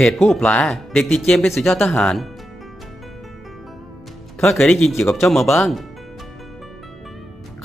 เพจผู้แปลเด็กตีเกมเป็นสุดยอดทหารข้าเคยได้ยินเกี่ยวกับเจ้ามาบ้าง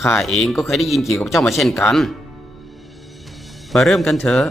ข้าเองก็เคยได้ยินเกี่ยวกับเจ้ามาเช่นกัน มาเริ่มกันเถอะ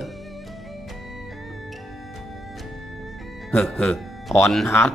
เฮ้อเฮ้ออ่อนฮัด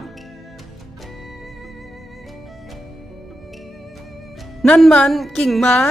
นั่นมันกิ่งไม้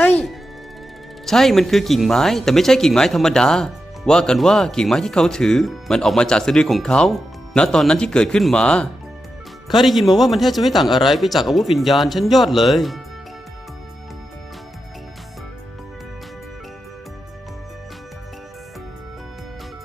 ใช่มันคือกิ่งไม้ แต่ไม่ใช่กิ่งไม้ธรรมดา ว่ากันว่ากิ่งไม้ที่เขาถือ มันออกมาจากสะดือของเขา ณ ตอนนั้นที่เกิดขึ้นมา ข้าได้ยินมาว่ามันแทบจะไม่ต่างอะไรไปจากอาวุธวิญญาณชั้นยอดเลย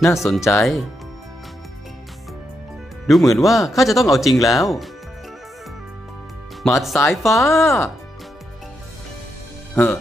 น่าสนใจ ดูเหมือนว่าข้าจะต้องเอาจริงแล้วหมัดสายฟ้า เฮ้อ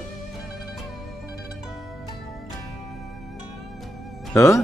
เออ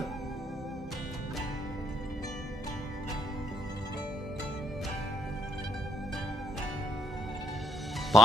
ไป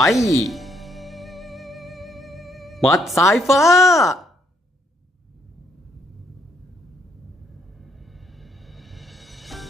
มัดสายฟ้า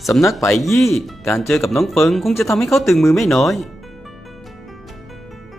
สำนักไปยี่ การเจอกับน้องเฟิงคงจะทำให้เขาตึงมือไม่น้อย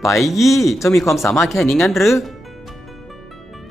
ไปยี่เจ้ามีความสามารถแค่นี้งั้นหรือ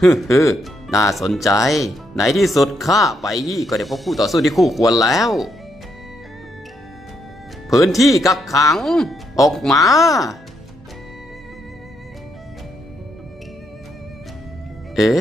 ฮึฮ น่าสนใจในที่สุดข้าไปยี่ก็ได้พบคู่ต่อสู้ที่คู่ควรแล้ว พื้นที่กักขัง ออกมา เอ๊ะ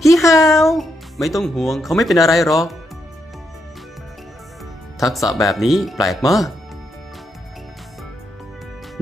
พี่ฮาวไม่ต้องห่วงเขาไม่เป็นอะไรหรอก ทักษะแบบนี้แปลกมาก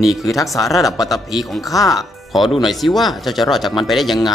นี่คือทักษะระดับปัตตภีของข้า ขอดูหน่อยสิว่าเจ้าจะรอดจากมันไปได้ยังไง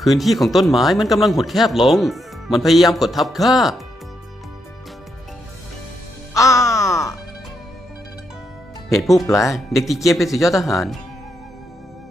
พื้นที่ของต้นไม้มันกำลังหดแคบลง มันพยายามกดทับข้าอ้าเพจผู้แปลเด็กตีเกมเป็นสุดยอดทหาร